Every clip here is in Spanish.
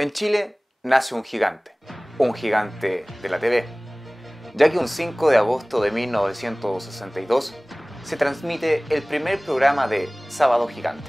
En Chile nace un gigante, un gigante de la TV, ya que un 5 de agosto de 1962 se transmite el primer programa de Sábado Gigante,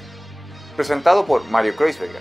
presentado por Mario Kreuzberger,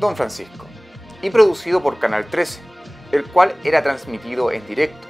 Don Francisco, y producido por Canal 13, el cual era transmitido en directo.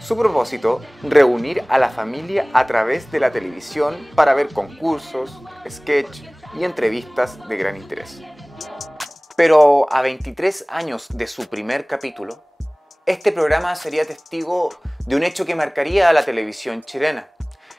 Su propósito, reunir a la familia a través de la televisión para ver concursos, sketch y entrevistas de gran interés. Pero a 23 años de su primer capítulo, este programa sería testigo de un hecho que marcaría a la televisión chilena,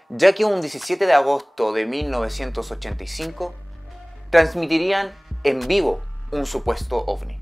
ya que un 17 de agosto de 1985 transmitirían en vivo un supuesto ovni.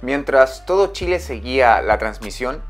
Mientras todo Chile seguía la transmisión,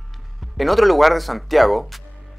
en otro lugar de Santiago,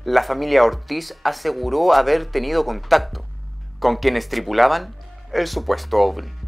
la familia Ortiz aseguró haber tenido contacto con quienes tripulaban el supuesto ovni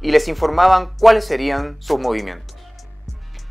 y les informaban cuáles serían sus movimientos,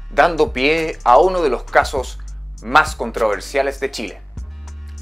dando pie a uno de los casos más controversiales de Chile,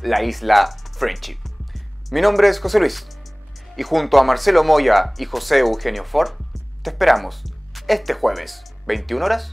la isla Friendship. Mi nombre es José Luis y junto a Marcelo Moya y José Eugenio Ford te esperamos este jueves, 21 horas,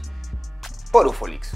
por Ufolix.